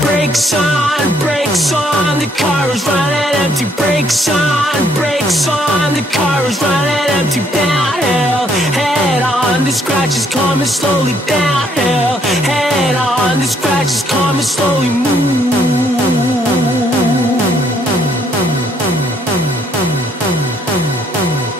Brakes on, brakes on, the car is running empty. Brakes on, brakes on, the car is running empty. Downhill, head on, the scratch is coming slowly downhill. Head on, the scratch is coming slowly. Move.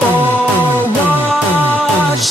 Oh,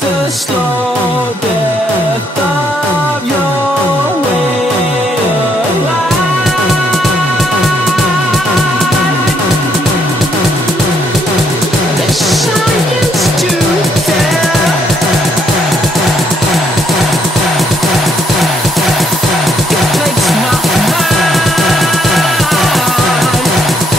the slow death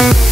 us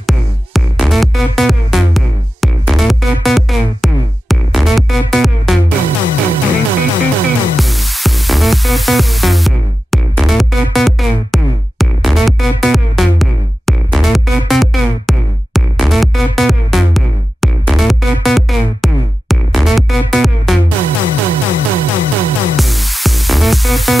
Thank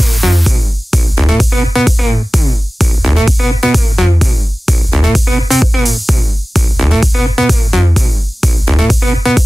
you.